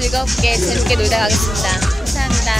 재밌게 놀다 가겠습니다. 감사합니다.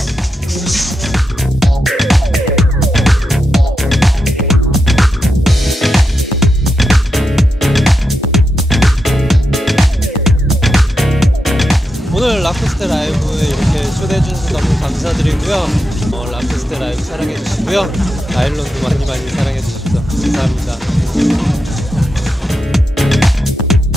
오늘 라코스테 라이브에 이렇게 초대해 주셔서 너무 감사드리고요. 어, 라코스테 라이브 사랑해 주시고요. 나일론도 많이 많이 사랑해 주십시오. 감사합니다.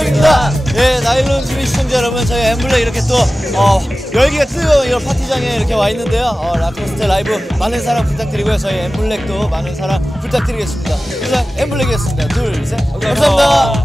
엠블랙입니다. 예 나일론 TV 시청자 여러분 저희 엠블랙 이렇게 또 어, 열기가 뜨거운 이런 파티장에 이렇게 와 있는데요. 어, 라코스테 라이브 많은 사랑 부탁드리고요. 저희 엠블랙도 많은 사랑 부탁드리겠습니다. 이상 엠블랙이었습니다. 둘 셋. 감사합니다.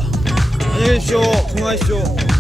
안녕히 계십시오. 건강하십시오.